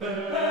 bird.